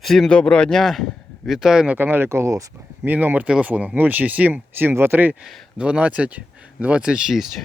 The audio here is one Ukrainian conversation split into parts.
Всім доброго дня. Вітаю на каналі Колгосп. Мій номер телефону 067 723 12 26.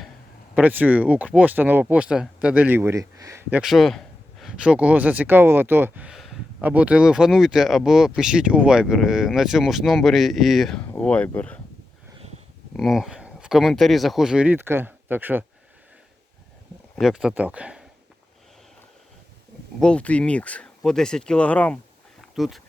Працюю Укрпошта, Нова пошта та Делівері. Якщо що кого зацікавило, то або телефонуйте, або пишіть у Viber. Е, На цьому ж номері і Viber. Ну, в коментарі заходжу рідко, так що як то так. Болти мікс по 10 кг. Тут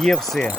є все.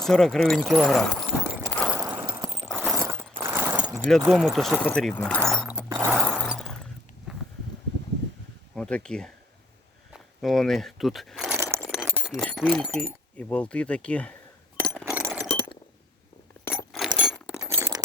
40 гривень кілограм. Для дому то що потрібно. Отакі. Ну, Вони тут і шпильки, і болти такі.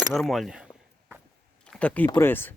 Нормальні. Такий прес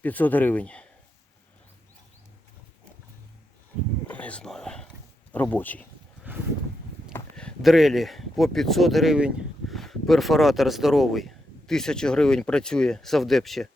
500 гривень. Не знаю. Робочий. Дрелі по 500 гривень. Перфоратор здоровий. 1000 гривень працює Савдепще.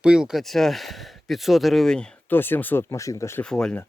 Пилка ця 500 гривень, то 700 машинка шліфувальна.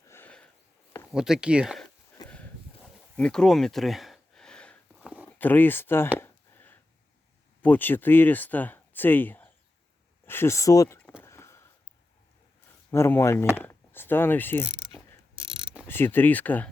Отакі мікрометри 300 по 400. Цей 600. Нормальні. Стани всі. Всі тріска.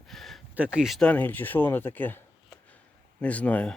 Такий штангель чи що воно таке. Не знаю.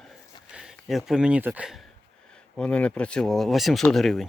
Як по мені, так воно не працювало. 800 гривень.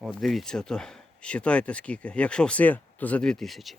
От дивіться, то считайте скільки. Якщо все, то за 2000.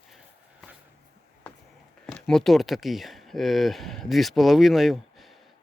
Мотор такий е, 2,5,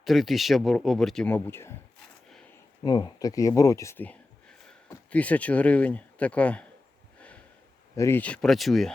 3000 обертів, мабуть. Ну, такий оборотистий. 1000 гривень така річ працює.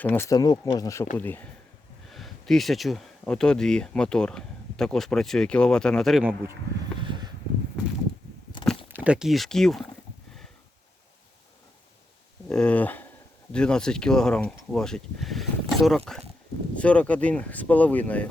Що на станок можна, що куди. Тисячу, ото дві мотор. Також працює кіловата на 3, мабуть. Такий шків. е, 12 кілограм важить. 40, 41 з половиною.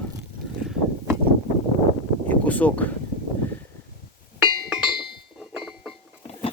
І кусок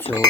цього.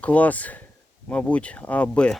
Клас, мабуть, АБ.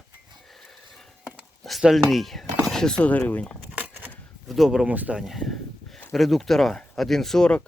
Стальний. 600 гривень. В доброму стані. Редуктора 1,40,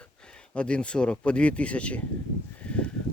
1,40 по 2000.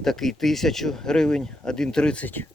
Такий 1000 гривень, 1,30.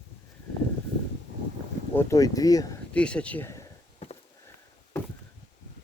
Отой 2000.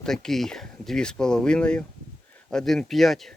Такий 2,5. 1,5.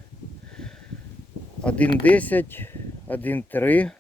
1,10. 1,3.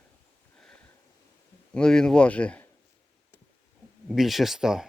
Ну він важить більше 100.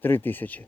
3000.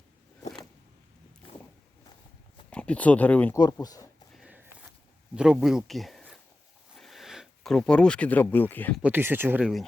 500 гривень корпус. Дробилки. Кропорушки, дробилки по 1000 гривень.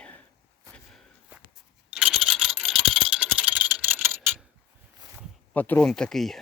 Патрон такий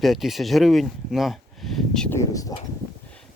5000 гривень на 400.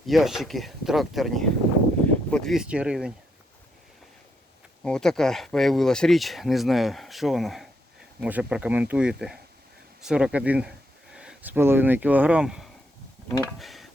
Ящики тракторні по 200 гривень. Ось така появилась річ, не знаю, що вона. Може прокоментуєте. 41,5 кг. Ну,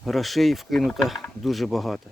грошей вкинуто дуже багато.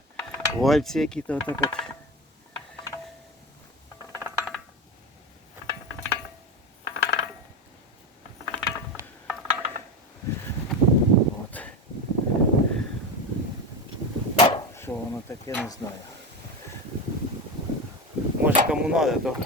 Вальці які-то отак от. От. Що воно таке, не знаю. Кому надо, то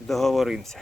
договоримося.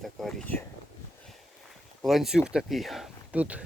Така річ. Ланцюг такий. Тут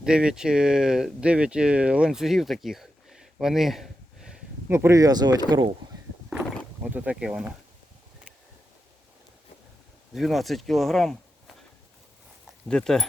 9, 9 ланцюгів таких. Вони ну, прив'язувати коров. Ось таке воно. 12 кілограм. Де-то,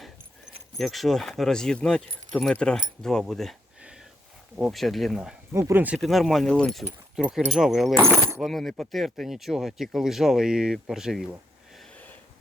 якщо роз'єднати, то метра два буде обща длина. Ну, в принципі, нормальний ланцюг. Трохи ржавий, але воно не потерте, нічого, тільки лежало і поржавіло.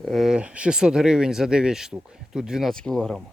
Е, 600 гривень за 9 штук. Тут 12 кілограм.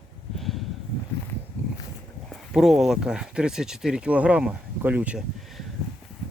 Проволока 34 кілограма колюча.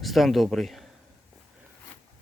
Стан добрий.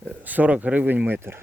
Е, 40 гривень метр.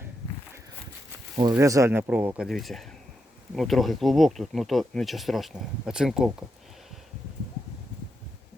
О, в'язальна проволока, дивіться. Ну трохи клубок тут, ну то нічого страшного. Оцинковка.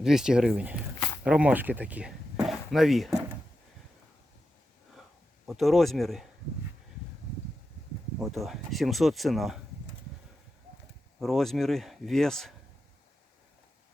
200 гривень. Ромашки такі. Нові. Ото розміри. Ото 700 ціна. Розміри, вес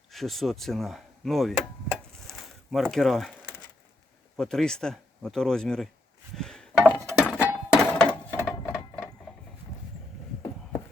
600 ціна. Нові. Маркера по 300, ото розміри.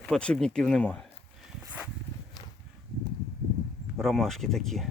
Подшипників нема. Ромашки такі.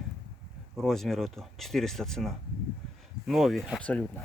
Розмір ото 400 ціна. Нові абсолютно.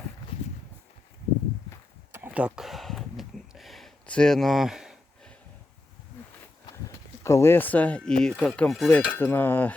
Так. Це на колеса і комплект на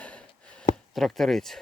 тракторець.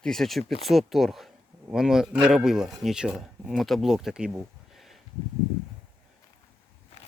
1500 торг. Воно не робило нічого. Мотоблок такий був.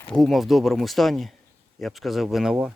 Гума в доброму стані. Я б сказав би нова.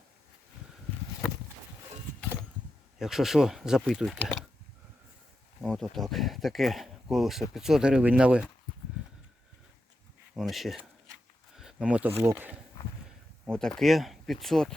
Якщо що, запитуйте. От отак. Таке колесо 500 гривень нове. Воно ще на мотоблок. Отаке 500.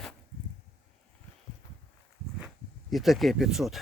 І таке 500.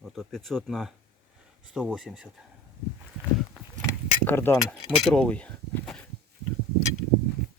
Ото 500 на 180. Кардан метровий.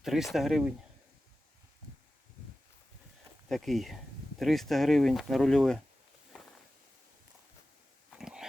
300 гривень. Такий 300 гривень на рульове.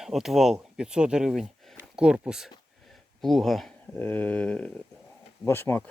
Отвал 500 гривень. Корпус плуга е, башмак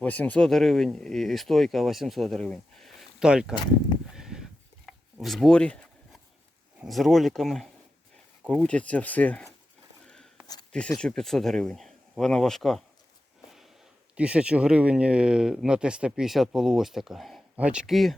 800 гривень і стойка 800 гривень. Талька в зборі з роликами. Крутяться все. 1500 гривень. Вона важка. 1000 гривень е, на Т-150 полуось така. Гачки,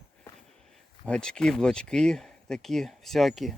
гачки, блочки такі всякі.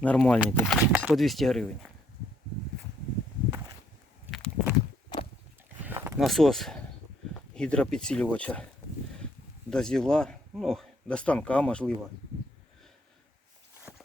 Нормальні такі. По 200 гривень. Насос гідропідсилювача до зіла, ну, до станка можливо.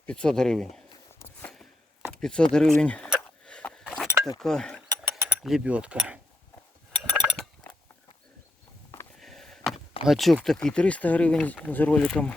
500 гривень. 500 гривень така лебедка. Гачок такий 300 гривень з роликом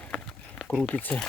крутиться.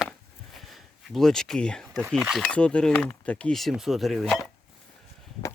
Блочки такі 500 гривень, такі 700 гривень.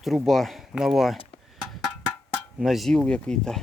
Труба нова на ЗІЛ який-то.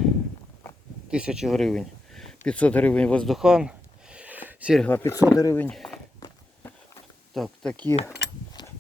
1000 гривень. 500 гривень воздухан. Серга 500 гривень. Так, такі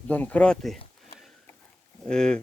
донкрати. Е,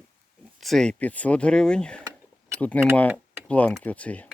Цей 500 гривень. Тут нема планки оцей.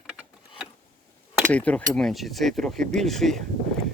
Цей трохи менший, цей трохи більший.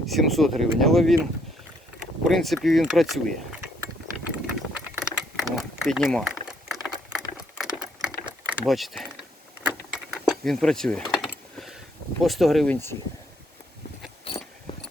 700 гривень, але він, в принципі, він працює. О, підніма. Бачите, він працює. По 100 гривень ці.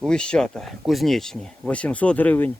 Лищата кузнечні 800 гривень.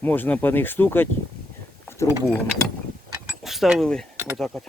Можна по них стукати в трубу. Вставили отак от.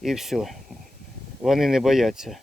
І все. Вони не бояться,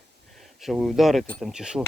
що ви вдарите там чи що.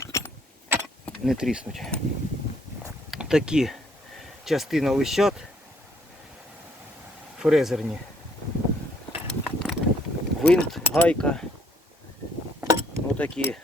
Не тріснуть. Такі частина лищат фрезерні. Винт, гайка. Отакі.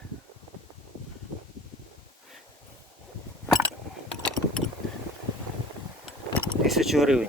Тисячу гривень.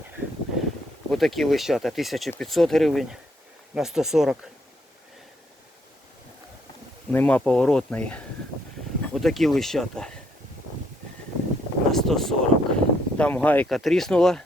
Отакі лищата 1500 гривень на 140. Нема поворотної. Отакі лищата на 140. Там гайка тріснула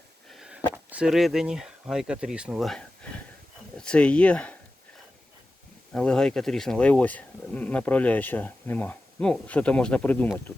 всередині. Гайка тріснула. Це є. Але гайка тріснула. І ось направляюча нема. Ну, що то можна придумати тут.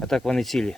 А так вони цілі.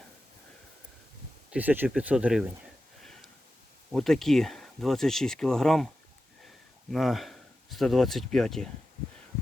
1500 гривень. Отакі 26 кг на 125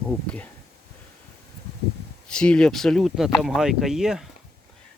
губки. Цілі абсолютно, там гайка є.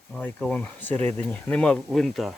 Гайка вон всередині. Нема винта.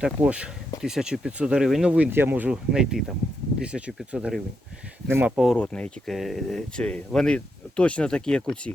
Також 1500 гривень. Ну винт я можу знайти там. 1500 гривень. Нема поворотної тільки е, цієї. Вони точно такі, як оці.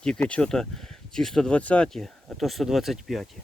Тільки що-то ці 120, а то 125.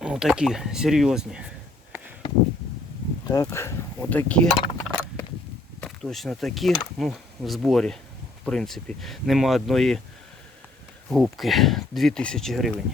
Отакі серйозні. Так, отакі. Точно такі, ну, в зборі, в принципі. Нема одної Губки 2000 гривень.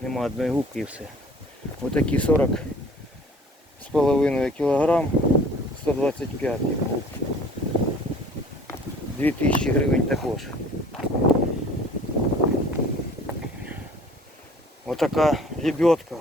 Нема одної губки і все. Отакі 40 з половиною кілограм 125 губки. 2000 гривень також. Отака лебедка.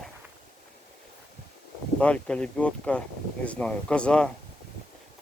Талька, лебедка, не знаю, коза.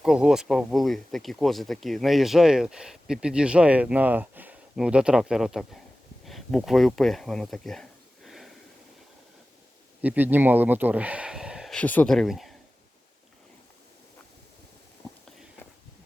Колгоспах були такі кози, такі. Наїжджає, під'їжджає на, ну, до трактора так. Буквою П воно таке. І піднімали мотори. 600 гривень.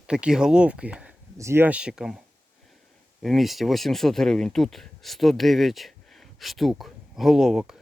Такі головки з ящиком в місті 800 гривень. Тут 109 штук головок.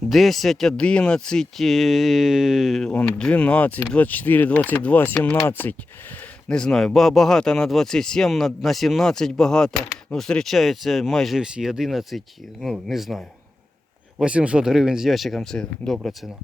10, 11, е, 12, 24, 22, 17. Не знаю, багато на 27, на, на 17 багато. Ну, зустрічаються майже всі. 11, ну, не знаю. 800 гривень з ящиком це добра ціна.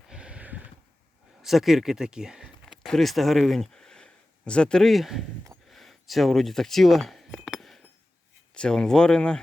Сакирки такі. 300 гривень за три. Ця вроді так ціла. Ця вон варена.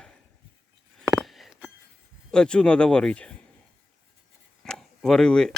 А цю треба варити. Варили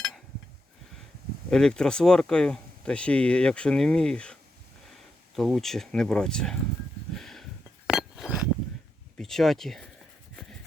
електросваркою, та ще й, якщо не вмієш, то краще не братися. Печаті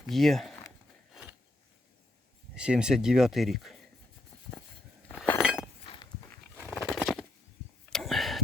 є 79 рік.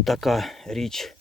Така річ.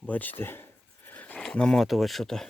Бачите, наматувати що то.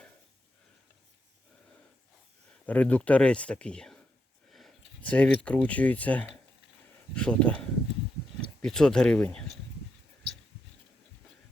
Редукторець такий. Це відкручується що то 500 гривень.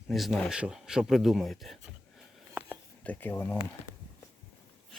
Не знаю, що, що придумаєте. Таке воно. вон.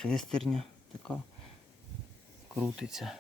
Шестерня така крутиться.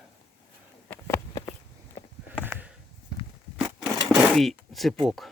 Такий ципок.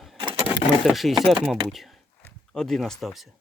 Метр шістдесят, мабуть. Один остався.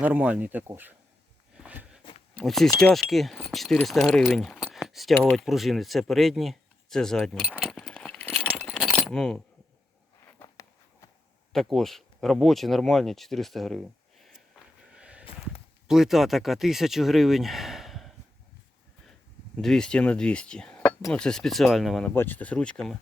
Нормальний також. Оці стяжки 400 гривень. Стягувати пружини. Це передні, це задні. Ну, також робочі, нормальні, 400 гривень. Плита така 1000 гривень. 200 на 200. Ну, це спеціальна вона, бачите, з ручками.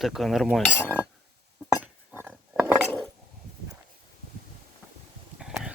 Така нормальна.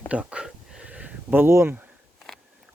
Так, балон,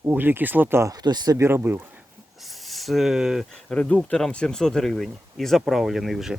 углекислота, хтось собі робив. З е, редуктором 700 гривень і заправлений вже.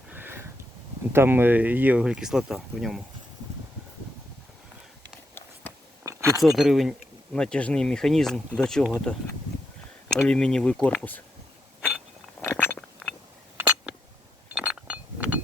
Там е, є углекислота в ньому. 500 гривень натяжний механізм до чого-то. Алюмінієвий корпус.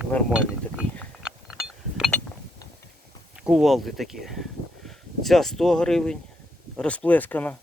Нормальний такий. Кувалди такі. Ця 100 гривень розплескана.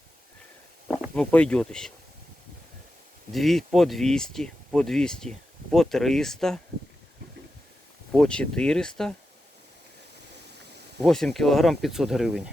Ну пойдет ще. Дві, по 200, по 200, по 300, по 400. 8 кілограм 500 гривень.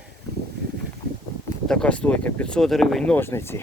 Така стойка 500 гривень, ножниці.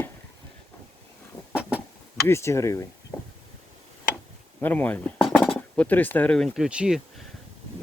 200 гривень. Нормально. По 300 гривень ключі,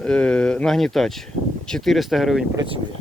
е, нагнітач. 400 гривень працює.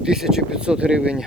1500 гривень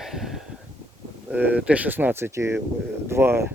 е, Т-16, е, два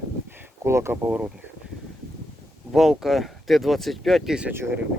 кулака поворотних. Балка Т-25 1000 гривень.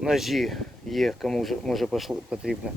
Ножі є, кому вже може пошло- потрібно.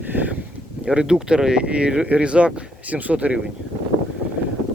Редуктори і р- різак 700 гривень.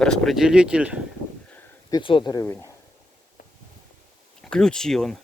Розпределитель 500 гривень. Ключі он.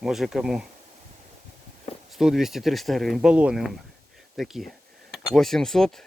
Може кому 100, 200, 300 гривень. Балони он Такі. 800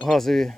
газові,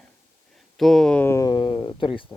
то 300.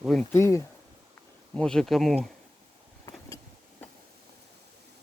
Винти, може кому.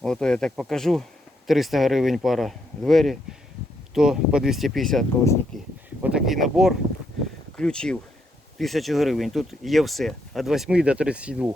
Ото я так покажу. 300 гривень пара двері, то по 250 колосники. Отакий набор ключів 1000 гривень. Тут є все. Від 8 до 32.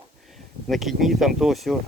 Накидні там то все.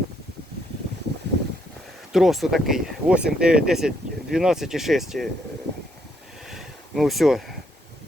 Трос такий. 8, 9, 10, 12 і 6. Е, Ну все.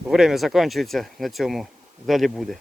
Время закінчується на цьому. Далі буде.